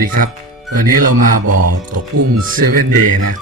สวัสดีครับ วันนี้เรามาบ่อตกกุ้งเซเว่นเดย์นะ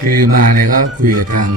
คือมาเนี่ยก็คุยกับทาง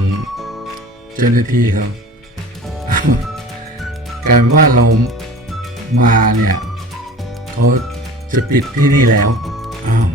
เจ้าหน้าที่เขากลายเป็นว่าเรามาเนี่ยเขาจะปิดที่นี่แล้วอ้าว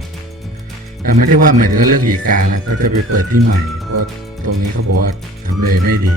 แต่ไม่ได้ว่าหมายถึงเรื่องกิจการนะเขาจะไปเปิดที่ใหม่ เพราะตรงนี้เขาบอกว่าทำเลไม่ดี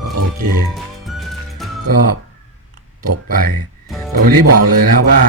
ก็โอเค ก็ตกไปแต่วันนี้บอกเลยนะว่า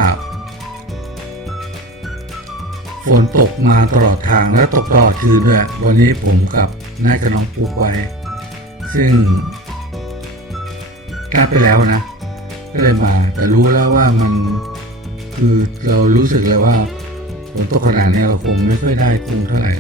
ฝนตกมาตลอดทางแล้วตกตลอดคืนด้วย วันนี้ผมกับนายกับน้องปุ๊กไว้ ซึ่งกล้าไปแล้วนะ ก็เลยมา แต่รู้แล้วว่ามันคือเรารู้สึกเลยว่าฝนตกขนาดนี้เราคงไม่ค่อยได้กุ้งเท่าไหร่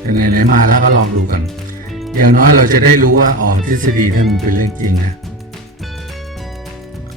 แต่ไหนๆมาแล้วก็ลองดูกัน อย่างน้อยเราจะได้รู้ว่าอ๋อทฤษฎีนั้นมันเป็นเรื่องจริงนะ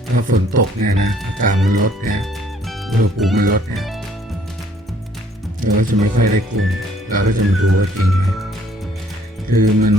ถ้าฝนตกเนี่ยนะอากาศมันลดเนี่ยอุณหภูมิมันลดเนี่ย เราก็จะไม่ค่อยได้กุ้งเราก็จะมาดูว่าจริงไหมคือมัน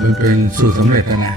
มันเป็นสูตรสำเร็จแล้วนะ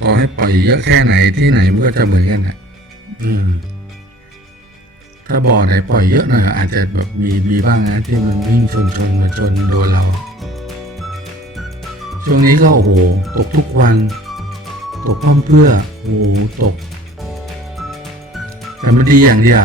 ต่อให้ปล่อยเยอะแค่ไหนที่ไหนมันก็จะเหมือนกันนะอืม ถ้าบ่อไหนปล่อยเยอะหน่อยอาจจะแบบมีมีบ้างนะที่มันวิ่งชนชนมาชนโดนเรา ช่วงนี้ก็โอ้โหตกทุกวัน ตกพร่อมเพื่อโอ้โหตก แต่มันดีอย่างเดียว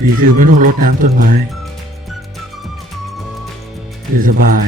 ดีคือไม่ต้องรดน้ำต้นไม้ คือสบาย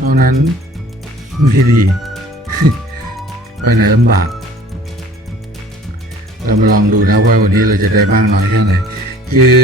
นอกนั้นไม่ดี ไปไหนลำบาก เรามาลองดูนะว่าวันนี้เราจะได้บ้างน้อยแค่ไหน คือ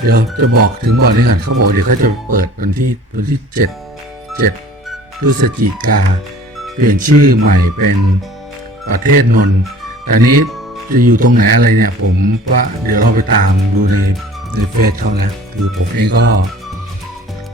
เดี๋ยวจะบอกถึงบ่อนนี้ก่อนเขาบอกเดี๋ยวเขาจะเปิดวันที่วันที่เจ็ดเจ็ดพฤศจิกา เปลี่ยนชื่อใหม่เป็น ประเทศนนท์แต่นี้จะอยู่ตรงไหนอะไรเนี่ย ผมว่าเดี๋ยวเราไปตามดูในในเฟซเขานะคือผมเองก็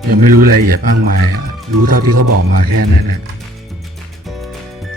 ยังไม่รู้รายละเอียดมากมาย รู้เท่าที่เขาบอกมาแค่นั้นนะ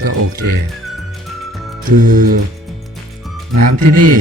ก็โอเค คือน้ำที่นี่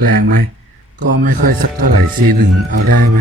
แรงไหม ก็ไม่ค่อยสักเท่าไหร่ซีหนึ่งเอาได้ไหม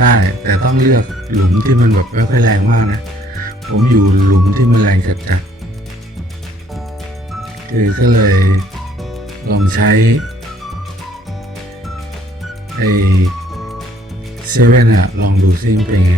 ได้ แต่ต้องเลือกหลุมที่มันแบบไม่ค่อยแรงมากนะ ผมอยู่หลุมที่มันแรงจัดๆ คือก็เลยลองใช้ไอเซเว่นอะลองดูซิเป็นไง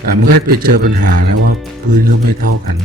แต่มันก็ไปเจอปัญหานะว่าพื้นก็ไม่เท่ากัน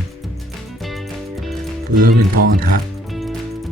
พื้นก็เป็นทองอันทัด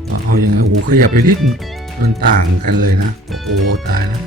ว่าเอาอยัางไงโอ้ขยับไปนิดมันต่างกันเลยนะ โอ้ตายแล้ว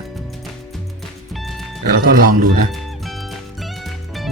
แต่เราก็ลองดูนะ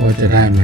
ว่าจะได้ไหม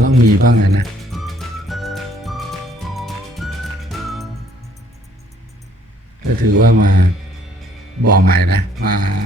ต้องมีบ้างอะนะก็ถือว่ามาบอกใหม่นะ มาหา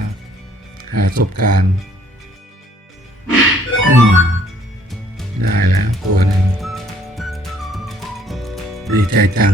ประสบการณ์ได้แล้วตัวหนึ่งดีใจจัง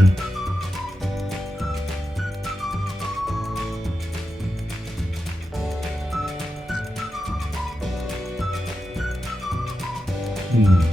อืม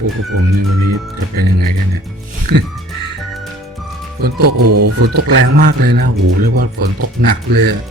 คุณปู่กับผมในวันนี้จะเป็นยังไงกันเนี่ยฝนตกโอ้ฝนตกแรงมากเลยนะโอ้โหเรียกว่าฝนตกหนักเลยอะ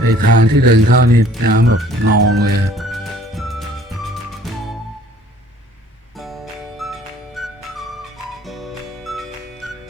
ไอทางที่เดินเข้านี่น้ำแบบนองเลยอะ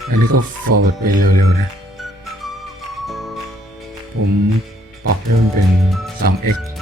อันนี้ก็ forward ไปเร็วๆนะ ผมปรับให้มันเป็น 2x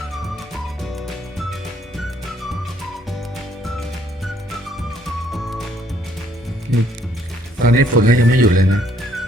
อนนี้ฝนก็ยังไม่หยุดเลยนะ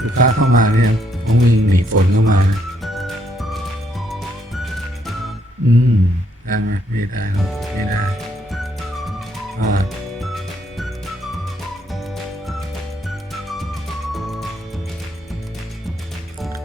ลูกค้าเข้ามาเนี่ยต้องวิ่งหนีฝนเข้ามา อืมได้ไหมไม่ได้หรอกไม่ได้พลา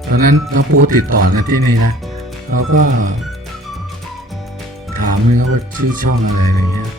ตอนนั้นน้องปูติดต่อนะที่นี่นะเขาก็ ถามเลยว่าชื่อช่องอะไรอะไรเงี้ย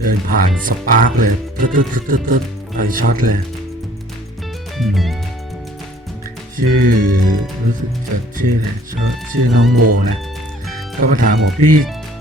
เดินผ่านสปาร์กเลยตึ๊ดตึ๊ดตึ๊ดตึ๊ดตึ๊ดไฟช็อตเลยชื่อรู้สึกจะชื่ออะไรชื่อชื่อน้องโบนะ ก็มาถามบอกพี่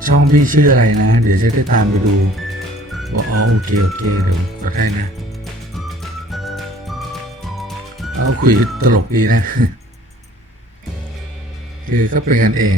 ช่องพี่ชื่ออะไรนะ เดี๋ยวจะได้ตามไปดูบอกอ๋อโอเค โอเค เดี๋ยวกดให้นะ เอาคุยตลกดีนะ คือก็เป็นกันเอง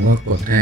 ผมก็กดให้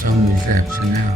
ช่องมีแสบชาแนล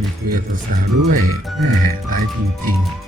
มีคุยกับสาวด้วยแหมร้ายจริงๆ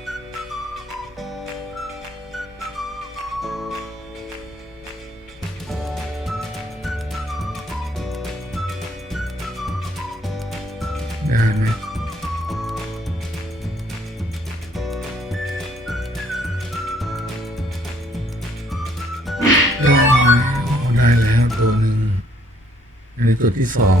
อันนี้ตัวที่สอง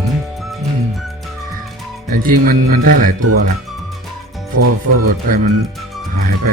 อืมแต่จริงมันมันได้หลายตัวล่ะฟอร์ฟร์เวิร์ดไปมันหายไป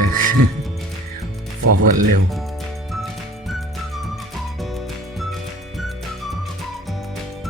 ฟอร์เวิร์ดเร็ว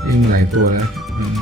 ยิ่งหลายตัวแล้วอืม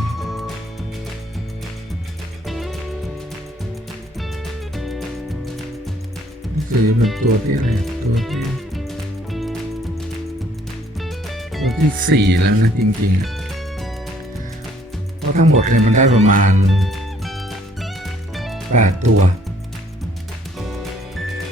คือเป็นตัวที่อะไรตัวที่ตัวที่สี่แล้วนะจริงๆอะ ราะทั้งหมดเลยมันได้ประมาณแปดตัว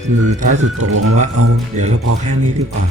คือท้ายสุดตกลงว่าเอาเดี๋ยวเราพอแค่นี้ดีกว่า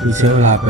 คือใช้เวลาไป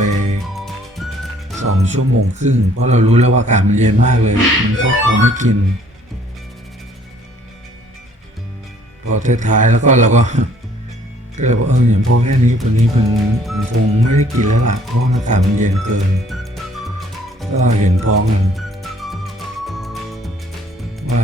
สองชั่วโมงครึ่งเพราะเรารู้แล้วว่าอากาศมันเย็นมากเลย มันก็คงไม่กิน พอท้ายๆแล้วก็เราก็ก็เลยบอกเอออย่างพอแค่นี้ตัวนี้มันมันคงไม่ได้กินแล้วล่ะเพราะอากาศมันเย็นเกิน ก็เห็นพ้องกัน ว่า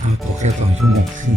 เอาตกแค่สองชั่วโมงครึ่ง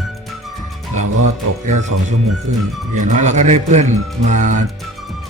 เราก็ตกแค่สองชั่วโมงครึ่งอย่างน้อยเราก็ได้เพื่อนมา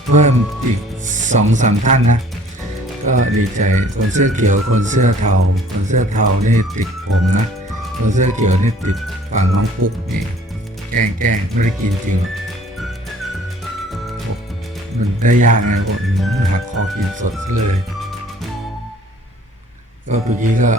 เพิ่มอีกสองสามท่านนะ ก็ดีใจคนเสื้อเขียวคนเสื้อเทาคนเสื้อเทานี่ติดผมนะคนเสื้อเขียวนี่ติดฝั่งน้องปุ๊กนี่แกล้งแกล้งไม่ได้กินจริงมันได้ยากนะผมหักคอกินสดเลย ก็เมื่อกี้ก็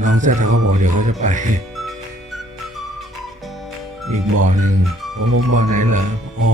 น้องเสื้อเทาเขาบอกเดี๋ยวเขาจะไป อีกบ่อหนึ่งผมบอกบ่อไหนเหรอ อ๋อ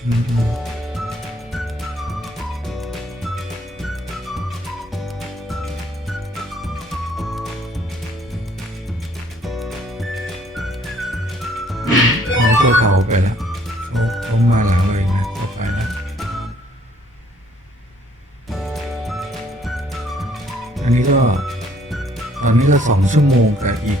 สองชั่วโมงกับอีก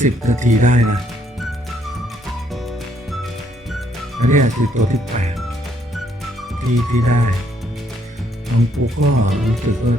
สิบนาทีได้นะ อันนี้คือตัวที่แปดที่ที่ได้น้องปุ๊กก็รู้สึกก็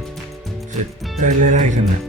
จะได้ไล่ๆกันนะ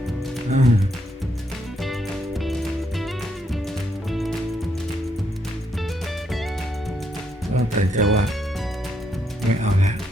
อืมก็แต่จะว่าไม่เอาแล้ว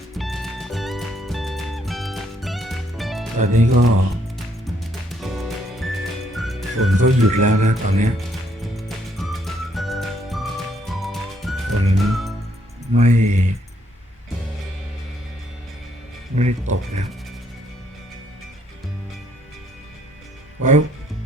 อนนี้ก็ฝนก็หยุดแล้วนะตอนนี้ฝนไม่ ไม่ได้ตกแล้วไว้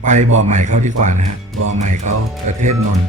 ไปบ่อใหม่เขาดีกว่านะฮะบ่อใหม่เขาประเทศนนท์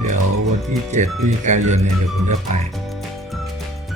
เดี๋ยววันที่เจ็ดพฤศจิกายนเนี่ยเดี๋ยวผมจะไป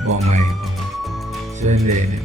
บ่อใหม่เชนเดย์เนี่ย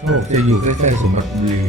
เขาบอกจะอยู่ใกล้ๆสมบัติบุรี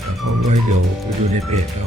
แต่เขาไว้เดี๋ยวไปดูในเพจเขา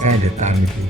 ใกล้ๆเดี๋ยวตามไปดู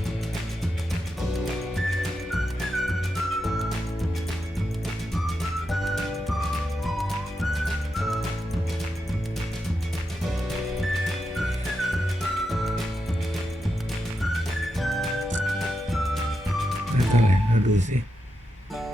เท่าไหร่เราดูสิ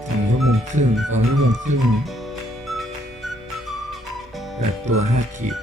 สองชั่วโมงครึ่งสองชั่วโมงครึ่ง ตัวห้าขีด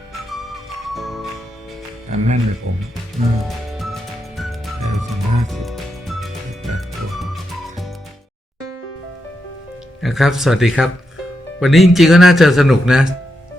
ทำแม่นเลยผมอืมแต่สองห้าสิบแบบตัวนะครับ สวัสดีครับ วันนี้จริงๆก็น่าจะสนุกนะ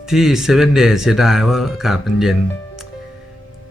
ที่เซเว่นเดย์เสียดายว่าอากาศมันเย็น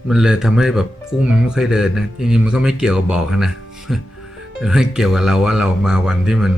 มันเลยทำให้แบบกุ้งมันไม่ค่อยเดินนะจริงๆมันก็ไม่เกี่ยวกับบอกนะไม่เกี่ยวกับเราว่าเรามาวันที่มัน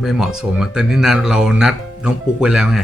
ไม่เหมาะสมแต่นี่นัดเรานัดน้องปุ๊กไว้แล้วไง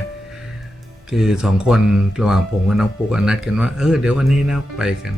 คือสองคนระหว่างผมกับน้องปุ๊กอนัดกันว่าเออเดี๋ยววันนี้นะไปกัน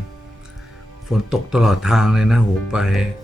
ฝนตกตลอดทางเลยนะโหไป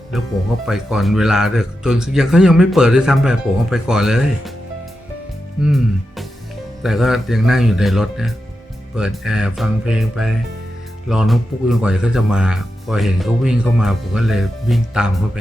แล้วผมก็ไปก่อนเวลาด้วยจนยังเขายังไม่เปิดด้วยซ้ำไปผมก็ไปก่อนเลย อืม แต่ก็ยังนั่งอยู่ในรถนะเปิดแอร์ฟังเพลงไปรอน้องปุ๊กจนกว่าเขาจะมา พอเห็นเขาวิ่งเข้ามาผมก็เลยวิ่งตามเข้าไป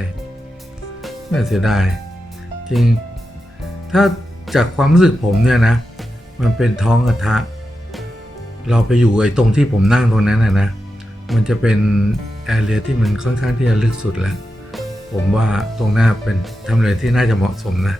น่าเสียดายจริง ถ้าจากความรู้สึกผมเนี่ยนะ มันเป็นท้องกระทะ เราไปอยู่ไอ้ตรงที่ผมนั่งตรงนั้นนะนะ มันจะเป็นแอเรียที่มันค่อนข้างที่จะลึกสุดแล้ว ผมว่าตรงหน้าเป็นทำเลที่น่าจะเหมาะสมนะ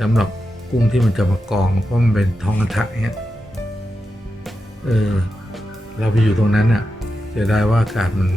สำหรับกุ้งที่มันจะมากองเพราะมันเป็นท้องกระทะเงี้ย เออ เราไปอยู่ตรงนั้นอะ่ะเสียดายว่าอากาศมัน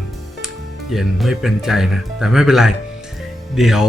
เย็นไม่เป็นใจนะ แต่ไม่เป็นไร เดี๋ยว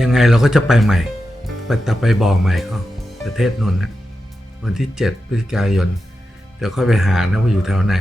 ยังไงเราก็จะไปใหม่ ไปแต่ไปบ่อใหม่ก็ ประเทศนนท์นะวันที่7พฤศจิกายน เดี๋ยวค่อยไปหานะว่าอยู่แถวไหน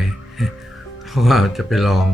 เพราะว่าจะไปลอง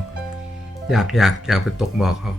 อยากอยากอยากไปตกบ่อเขา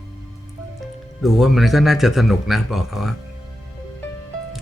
ดูว่ามันก็น่าจะสนุกนะบอกเขาว่า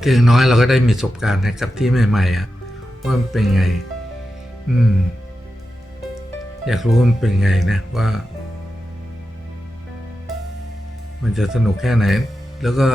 คืออย่างน้อยเราก็ได้มีประสบการณ์นะกับที่ใหม่ๆอะ่ะว่ามันเป็นไง อืม อยากรู้ว่ามันเป็นไงนะว่า มันจะสนุกแค่ไหน แล้วก็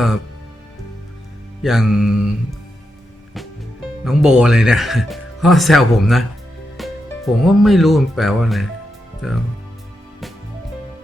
อย่าง น้องโบอะไรเนี่ยเขาแซวผมนะ ผมก็ไม่รู้มันแปลว่าอะไร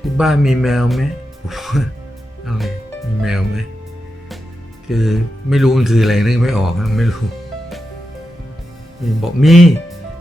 ที่บ้านมีแมวไหมอะไรมีแมวไหมคือไม่รู้มันคืออะไรนึกไม่ออกนะไม่รู้มีบอกมี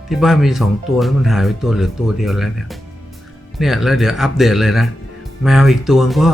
ที่บ้านมีสองตัวแล้วมันหายไปตัวเหลือตัวเดียวแล้วเนี่ย เนี่ยแล้วเดี๋ยวอัปเดตเลยนะ แมวอีกตัวก็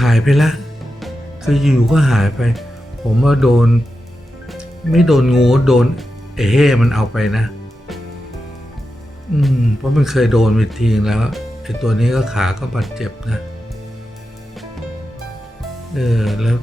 หายไปละคืออยู่ก็หายไป ผมว่าโดน ไม่โดนงูโดน เอเฮมันเอาไปนะ อืม เพราะมันเคยโดนไปทีแล้วไอ้ตัวนี้ก็ขาก็บาดเจ็บนะ เออ แล้ว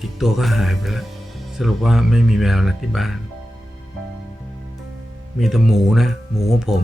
อีกตัวก็หายไปแล้ว สรุปว่าไม่มีแมวนะที่บ้าน มีแต่หมูนะ หมูของผม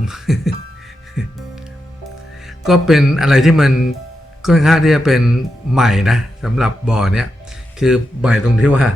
ก็เป็นอะไรที่มันค่อนข้างที่จะเป็นใหม่นะสำหรับบ่อเนี้ย คือใหม่ตรงที่ว่า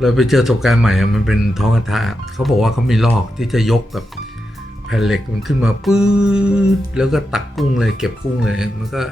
เราไปเจอประสบการณ์ใหม่อะมันเป็นท้องกระทะเขาบอกว่าเขามีลอกที่จะยกแบบแผ่นเหล็กมันขึ้นมาปื๊ดแล้วก็ตักกุ้งเลยเก็บกุ้งเลย มันก็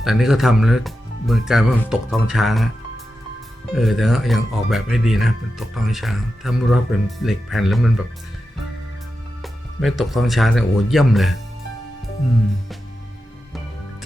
แต่นี้เขาทำแล้วมันกายว่ามันตกท้องช้างเออแต่ก็ยังออกแบบไม่ดีนะเป็นตกท้องช้าง ถ้ามุว่าเป็นเหล็กแผ่นแล้วมันแบบ ไม่ตกท้องช้างเนี่ยโอ้เยี่ยมเลย อืม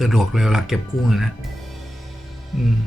สะดวกเลยเวลาเก็บกุ้งนะอืม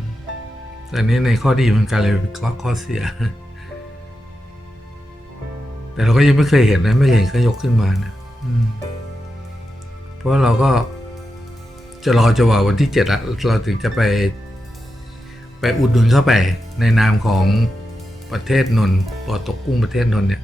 แต่นี้ในข้อดีมันกลายเป็นข้อข้อเสีย แต่เราก็ยังไม่เคยเห็นนะ ไม่เห็นเขายกขึ้นมานะเพราะเราก็จะรอจะว่าวันที่เจ็ดละเราถึงจะไป ไปอุดหนุนเข้าไป ในนามของประเทศนนท์ปอตกกุ้งประเทศนนท์เนี่ย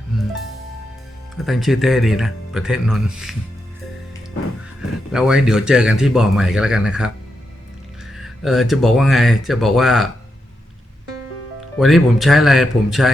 ก็ตั้งชื่อเท่ดีนะ ประเทศนนท์แล้วไว้เดี๋ยวเจอกันที่บ่อใหม่ก็แล้วกันนะครับ เออจะบอกว่าไง จะบอกว่า วันนี้ผมใช้อะไร ผมใช้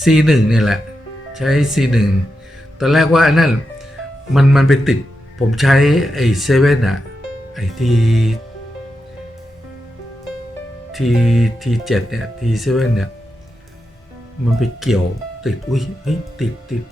C1 เนี่ยแหละ ใช้ C1 ตอนแรกว่าอันนั้นมันมันไปติด ผมใช้ ไอ้เซเว่นอะไอ้ทีทีทีเจ็ดเนี่ยทีเซเว่นเนี่ย มันไปเกี่ยวติด อุ้ยเฮ้ยติดติด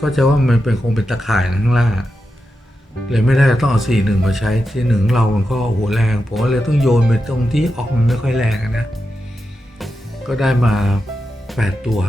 ก็จะว่ามันเป็นคงเป็นตะข่ายข้างล่าง เลยไม่ได้ต้องเอาสี่หนึ่งมาใช้สี่หนึ่งเรามันก็โอ้โหแรงผมก็เลยต้องโยนไปตรงที่ออกมันไม่ค่อยแรงนะ ก็ได้มาแปดตัว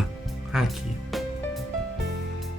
ห้าขีด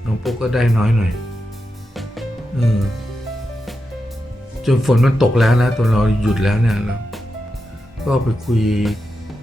น้องปุ๊กก็ได้น้อยหน่อยเออจนฝนมันตกแล้วนะตอนเราหยุดแล้วเนี่ยเราก็ไปคุย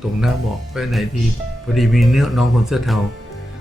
ตรงหน้าบอกไปไหนดีพอดีมีเนื้อน้องคนเสื้อเทา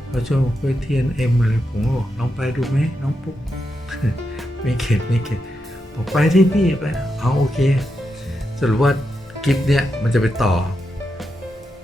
เขาชวนไปเทียนเอ็มเลยผมก็บอกน้องไปดูไหมน้องปุ๊ก ไม่เข็ดไม่เข็ดบอกไปที่พี่ไปเอาโอเคสรุปว่ากิฟเนี่ยมันจะไปต่อ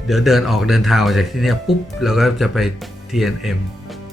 เดี๋ยวเดินออกเดินทางออกจากที่เนี่ยปุ๊บเราก็จะไป TNM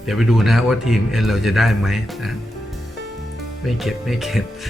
เดี๋ยวไปดูนะว่าทีมเอ็นเราจะได้ไหมนะไม่เข็ดไม่เข็ดเ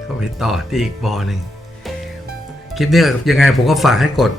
เข้าไปต่อที่อีกบอหนึ่งคลิปนี้ยังไงผมก็ฝากให้กด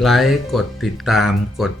ไลค์กดติดตามกด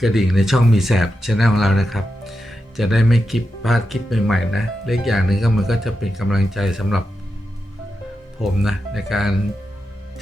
กระดิ่งในช่องมีแสบช anel ของเรานะครับ จะได้ไม่คลิปพลาดคลิปใหม่ๆนะเล็กอย่างหนึ่งก็มันก็จะเป็นกำลังใจสำหรับผมนะในการ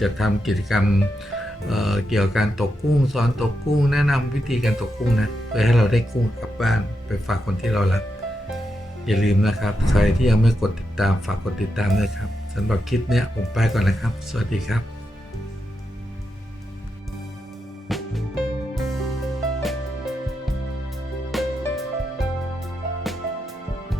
จะทำกิจกรรมเเกี่ยวกับการตกกุ้งสอนตกกุ้ง แนะนำวิธีการตกกุ้งนะเพื่อให้เราได้กุ้งกลับบ้านไปฝากคนที่เรารักอย่าลืมนะครับ ใครที่ยังไม่กดติดตามฝากกดติดตามด้วยครับสำหรับคลิปเนี้ยผมไปก่อนนะครับ สวัสดีครับ